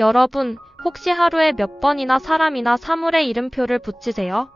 여러분, 혹시 하루에 몇 번이나 사람이나 사물에 이름표를 붙이세요?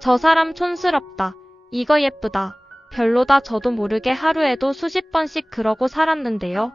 저 사람 촌스럽다. 이거 예쁘다. 별로다 저도 모르게 하루에도 수십 번씩 그러고 살았는데요.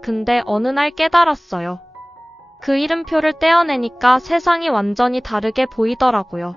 근데 어느 날 깨달았어요. 그 이름표를 떼어내니까 세상이 완전히 다르게 보이더라고요.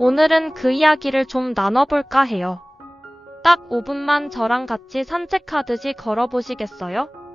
오늘은 그 이야기를 좀 나눠볼까 해요. 딱 5분만 저랑 같이 산책하듯이 걸어보시겠어요?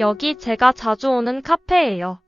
여기 제가 자주 오는 카페예요.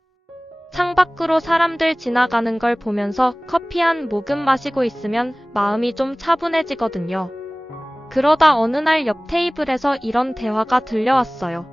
창밖으로 사람들 지나가는 걸 보면서 커피 한 모금 마시고 있으면 마음이 좀 차분해지거든요. 그러다 어느 날 옆 테이블에서 이런 대화가 들려왔어요.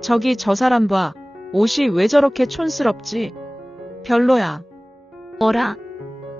저기 저 사람 봐. 옷이 왜 저렇게 촌스럽지? 별로야. 어라.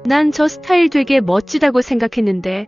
난 저 스타일 되게 멋지다고 생각했는데,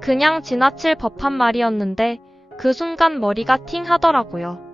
그냥 지나칠 법한 말이었는데 그 순간 머리가 팅 하더라고요.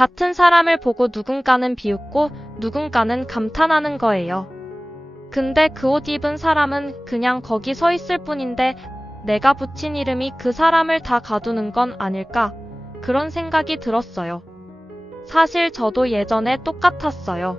같은 사람을 보고 누군가는 비웃고 누군가는 감탄하는 거예요. 근데 그 옷 입은 사람은 그냥 거기 서 있을 뿐인데 내가 붙인 이름이 그 사람을 다 가두는 건 아닐까? 그런 생각이 들었어요. 사실 저도 예전에 똑같았어요.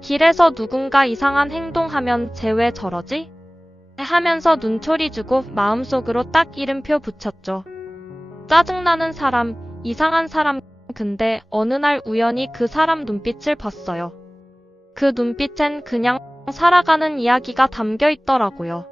길에서 누군가 이상한 행동하면 쟤 왜 저러지? 하면서 눈초리 주고 마음속으로 딱 이름표 붙였죠. 짜증나는 사람, 이상한 사람, 근데 어느 날 우연히 그 사람 눈빛을 봤어요. 그 눈빛엔 그냥 살아가는 이야기가 담겨 있더라고요.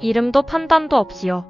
이름도 판단도 없이요.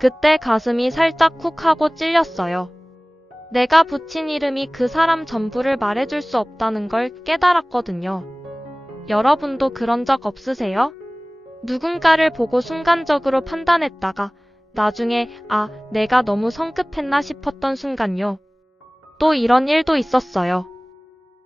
그때 가슴이 살짝 쿡 하고 찔렸어요. 내가 붙인 이름이 그 사람 전부를 말해줄 수 없다는 걸 깨달았거든요. 여러분도 그런 적 없으세요? 누군가를 보고 순간적으로 판단했다가 나중에 아, 내가 너무 성급했나 싶었던 순간요. 또 이런 일도 있었어요.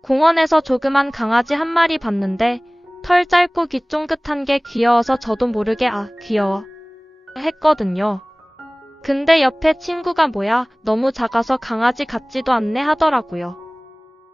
공원에서 조그만 강아지 한 마리 봤는데 털 짧고 귀 쫑긋한 게 귀여워서 저도 모르게 아, 귀여워. 했거든요. 근데 옆에 친구가 뭐야, 너무 작아서 강아지 같지도 않네 하더라고요.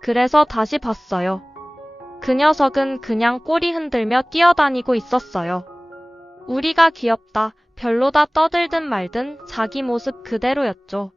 그래서 다시 봤어요. 그 녀석은 그냥 꼬리 흔들며 뛰어다니고 있었어요. 우리가 귀엽다, 별로다 떠들든 말든 자기 모습 그대로였죠.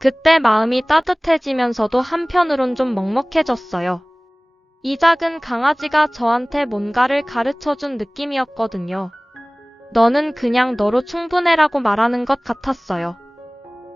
그때 마음이 따뜻해지면서도 한편으론 좀 먹먹해졌어요. 이 작은 강아지가 저한테 뭔가를 가르쳐 준 느낌이었거든요. 너는 그냥 너로 충분해라고 말하는 것 같았어요.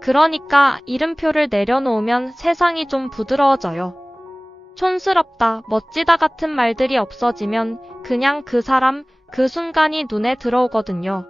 그러니까 이름표를 내려놓으면 세상이 좀 부드러워져요. 촌스럽다, 멋지다 같은 말들이 없어지면 그냥 그 사람, 그 순간이 눈에 들어오거든요.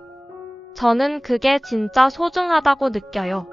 저는 그게 진짜 소중하다고 느껴요.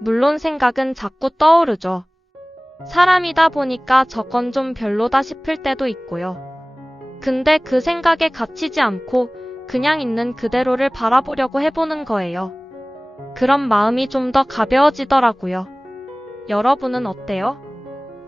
물론 생각은 자꾸 떠오르죠. 사람이다 보니까 저건 좀 별로다 싶을 때도 있고요. 근데 그 생각에 갇히지 않고 그냥 있는 그대로를 바라보려고 해보는 거예요. 그런 마음이 좀 더 가벼워지더라고요. 여러분은 어때요?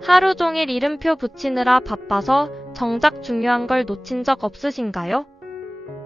하루 종일 이름표 붙이느라 바빠서 정작 중요한 걸 놓친 적 없으신가요?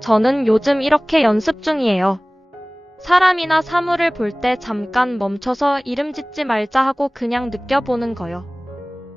저는 요즘 이렇게 연습 중이에요. 사람이나 사물을 볼 때 잠깐 멈춰서 이름 짓지 말자 하고 그냥 느껴보는 거요.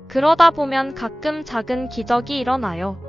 그러다 보면 가끔 작은 기적이 일어나요.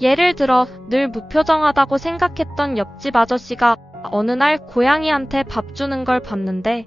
예를 들어 늘 무표정하다고 생각했던 옆집 아저씨가 어느 날 고양이한테 밥 주는 걸 봤는데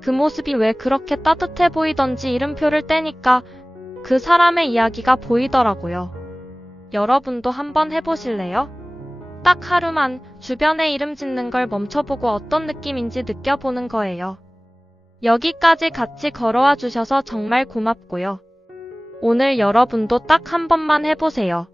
그 모습이 왜 그렇게 따뜻해 보이던지 이름표를 떼니까 그 사람의 이야기가 보이더라고요. 여러분도 한번 해보실래요? 딱 하루만 주변에 이름 짓는 걸 멈춰보고 어떤 느낌인지 느껴보는 거예요. 여기까지 같이 걸어와 주셔서 정말 고맙고요. 오늘 여러분도 딱 한 번만 해보세요.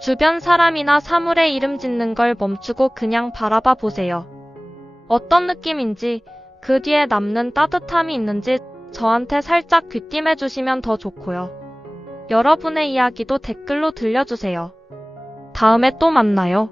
주변 사람이나 사물에 이름 짓는 걸 멈추고 그냥 바라봐 보세요. 어떤 느낌인지, 그 뒤에 남는 따뜻함이 있는지 저한테 살짝 귀띔해 주시면 더 좋고요. 여러분의 이야기도 댓글로 들려주세요. 다음에 또 만나요.